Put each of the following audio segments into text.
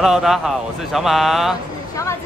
Hello，大家好，我是小马。我是小马子。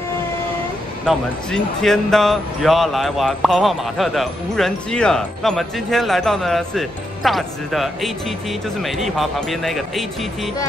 那我们今天呢又要来玩泡泡玛特的无人机了。那我们今天来到的呢是大直的 ATT，就是美丽华旁边那个 ATT。对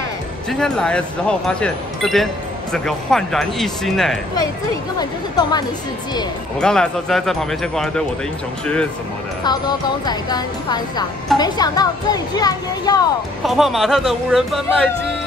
今天来的时候发现这边整个焕然一新哎。对，这里根本就是动漫的世界，我们刚来的时候在在旁边先逛了一堆我的英雄学院什么的。超多公仔跟一番赏，没想到这里居然也有。泡泡玛特的无人贩卖机。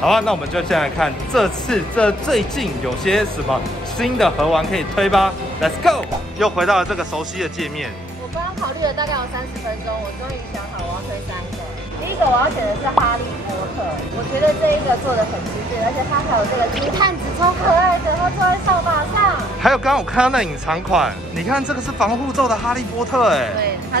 好啊，那我们就先来看这次这最近有些什么新的盒玩可以推吧。Let's go！又回到了这个熟悉的界面。我刚刚考虑了大概有三十分钟，我终于想好我要推三个。第一个我要选的是哈利波特，我觉得这一个做的很精致，而且它还有这个金探子超可爱的，它坐在扫把上。还有刚刚我看到那隐藏款，你看这个是防护咒的哈利波特，哎，对，它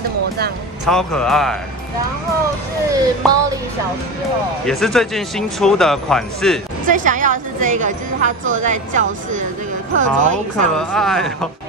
的魔杖。超可爱，然后是 Molly 小时候，也是最近新出的款式，最想要的是这个，就是他坐在教室的这个课桌好椅上可爱哦。第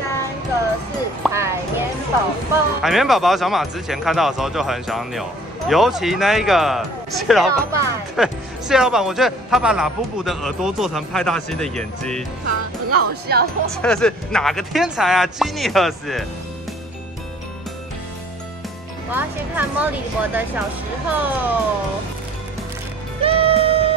三个是海绵宝宝，海绵宝宝小马之前看到的时候就很想扭，尤其那一个谢老板。板，对，谢老板，我觉得他把拉布布的耳朵做成派大星的眼睛，好，很好笑。真的是哪个天才啊，genius！我要先看 Molly 我的小时候。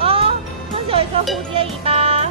哦，它是有一个蝴蝶尾巴。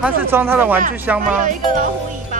它是装它的玩具箱吗还有一个老虎尾巴。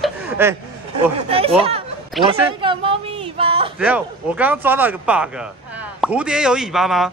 哎，我等一我下，还我是一个猫咪尾巴。等一下，我刚刚抓到一个 bug，啊，蝴蝶有尾巴吗？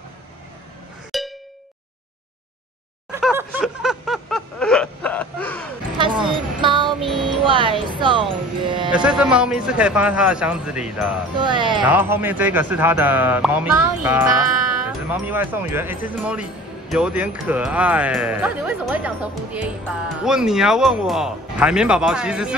所以这猫咪是可以放在它的箱子里的。对。然后后面这个是它的猫咪猫尾巴也是猫咪外送员。哎，这只茉莉有点可爱哎。到底为什么会讲成蝴蝶尾巴？问你啊，问我，海绵宝宝其实是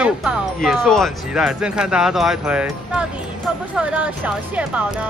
也是我很期待，之前看大家都在推。到底抽不抽得到小蟹宝呢？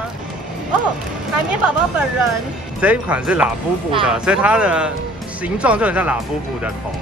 哦，海绵宝宝本人，这一款是拉布布的，所以它的形状就很像拉布布的头。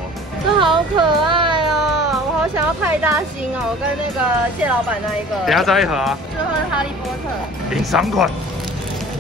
这好可爱哦！我好想要派大星哦，我跟那个蟹老板那一个。等一下再一盒啊，最后是哈利波特，隐藏款，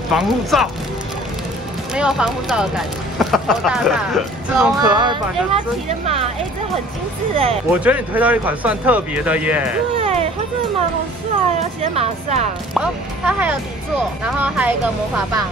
防护罩。没有防护罩的感觉，好大大。这种可爱版的因为他骑的马，哎，这很精致哎。我觉得你推到一款算特别的耶。对，他这个马好帅啊，骑在马上。哦，他还有底座，然后还有一个魔法棒。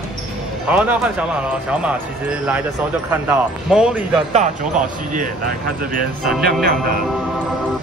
好，那换小马了。小马其实来的时候就看到 Molly 的大酒保系列，来看这边闪亮亮的。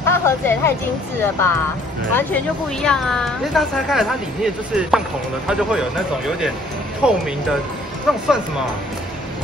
它盒子也太精致了吧，完全就不一样啊因！为大家拆开来，它里面就是像恐龙的，它就会有那种有点透明的，那种算什么啊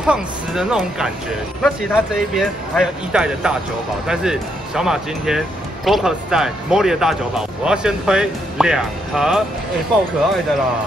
矿石的那种感觉。那其实它这一边还有一代的大酒保，但是小马今天 focus 在 Molly 的大酒保，我要先推两盒，哎、爆可爱的啦！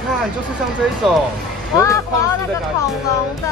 你看，就是像这一种，有哇，点我要那个恐龙觉。的，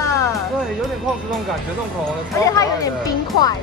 对，有点矿石这种感觉，这种恐龙的，而且它有点。冰块。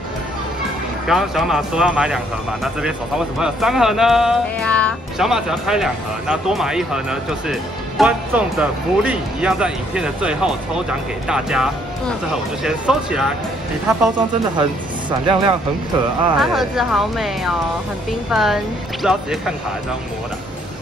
刚刚小马说要买两盒嘛，那这边手上为什么会有三盒呢？对呀，小马只要开两盒，那多买一盒呢，就是观众的福利，一样在影片的最后抽奖给大家。嗯那这盒我就先收起来。诶，它包装真的很闪亮亮，很可爱。它盒子好美哦，很缤纷。是要直接看卡还是要摸的。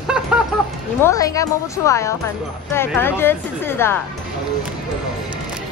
你摸的应该摸不出来哦，反对，反正就是刺刺的。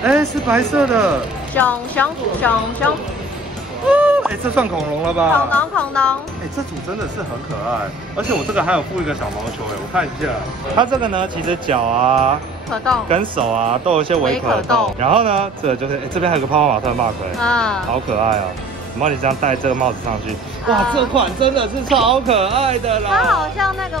哎，是白色的。熊熊熊熊，哦，哎，这算恐龙了吧？恐龙恐龙，哎，这组真的是很可爱，而且我这个还有附一个小毛球哎，我看一下，它这个呢，其实脚啊可动。跟手啊都有一些微可动动，然后呢，这就是哎这边还有个泡泡玛特 mark 哎，嗯，好可爱哦。猫你这样戴这个帽子上去，哇啊，这款真的是超可爱的啦它好，像那个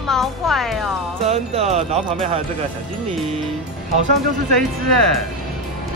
毛怪哦。真的。然后旁边还有这个小金灵，好像就是这一只哎，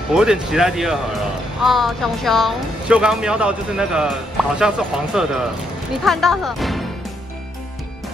我有点期待第二盒了。哦，熊熊，就刚刚瞄到就是那个好像是黄色的，你看到了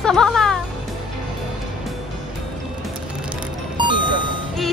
什么啦？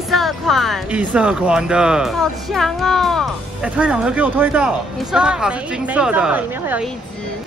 色款，异色款的。好强哦！哎，推两盒给我推到。你说那它卡是金色每一张盒里，面会有一只，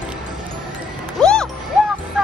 哇哇塞，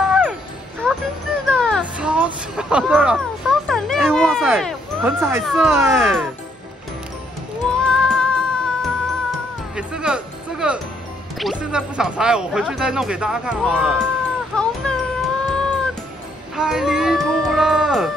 超精致的，超超的。，超闪亮哎，哇塞，很彩色哎。哇！哎，这个这个，我现在不想拆，我回去再弄给大家看好了。哇，好美哦！太离谱了！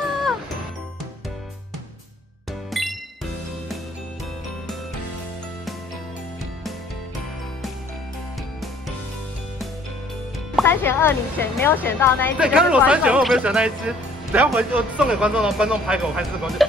三选二，你选没有选到那一只，对，刚刚我三选二我没有选那一只，等下回我送给观众，让观众拍给我看，是公就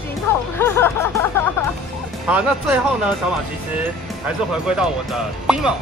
心痛。好，那最后呢，小马其实还是回归到我的 Dimo。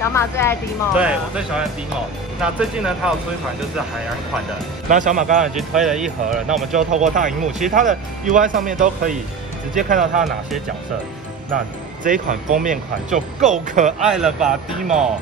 小马最爱 Dimo。对，我最喜欢 Dimo。那最近呢，它有出一款就是海洋款的。那小马刚刚已经推了一盒了，那我们就透过大荧幕，其实它的 UI 上面都可以直接看到它的哪些角色。那这一款封面款就够可爱了吧，Dimo。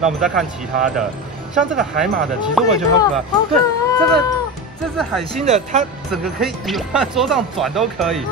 那我们再看其他的，像这个海马的，其实我也觉得很可爱。对，这个这是海星的，它整个可以你放在桌上转都可以。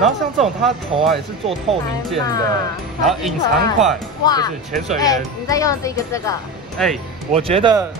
然后像这种，它头啊也是做透明件的，然后隐藏款就是潜水员。你在用这个这个？哎，我觉得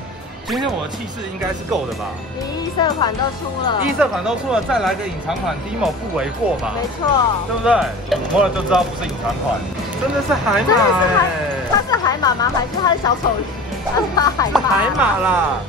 今天我的气势应该是够的吧？你异色款都出了，异色款都出了，再来个隐藏款 Demo 不为过吧？没错，对不对？摸了就知道不是隐藏款，真的是海马哎！它是海马吗？还是它是小丑鱼？它是海马？海马啦！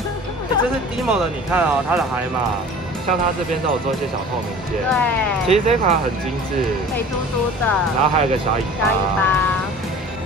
这是 Demo 的，你看哦，它的海马。像它这边都有做一些小透明件，对，其实这款很精致，黑嘟嘟的，然后还有个小尾巴，小尾巴。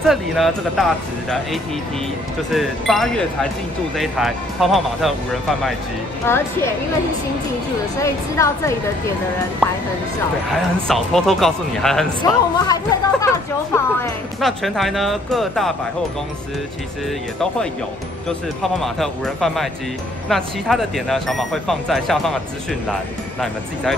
这里呢，这个大直的 ATT 就是八月才进驻这一台泡泡玛特无人贩卖机，而且因为是新进驻的，所以知道这里的点的人还很少，对，还很少，偷偷告诉你还很少。然后我们还推到大酒保哎。那全台呢，各大百货公司其实也都会有。就是泡泡玛特无人贩卖机，那其他的点呢？小马会放在下方的资讯栏，那你们自己再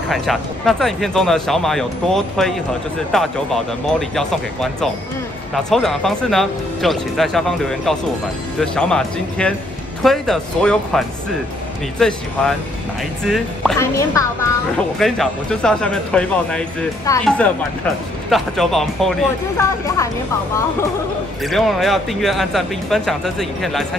看一下。那在影片中呢，小马有多推一盒，就是大酒保的 Molly 要送给观众。嗯，那抽奖的方式呢，就请在下方留言告诉我们，就是小马今天推的所有款式。你最喜欢哪一只海绵宝宝？我跟你讲，我就是要下面推爆那一只异色版的大酒保 Molly。我就是要写海绵宝宝。也别忘了要订阅、按赞并分享这支影片来参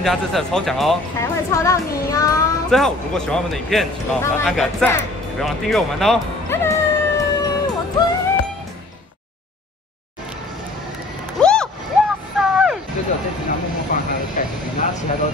加这次的抽奖哦，才会抽到你哦。最后，如果喜欢我们的影片，请帮我们按个赞，别忘了订阅我们哦。拜拜，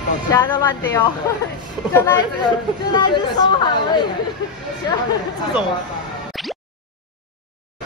他其他都其他都乱丢。就那一只，就那一只收好而已。这种，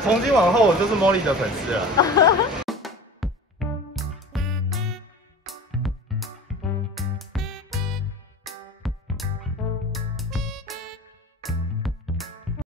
从今往后我就是 Molly 的粉丝了。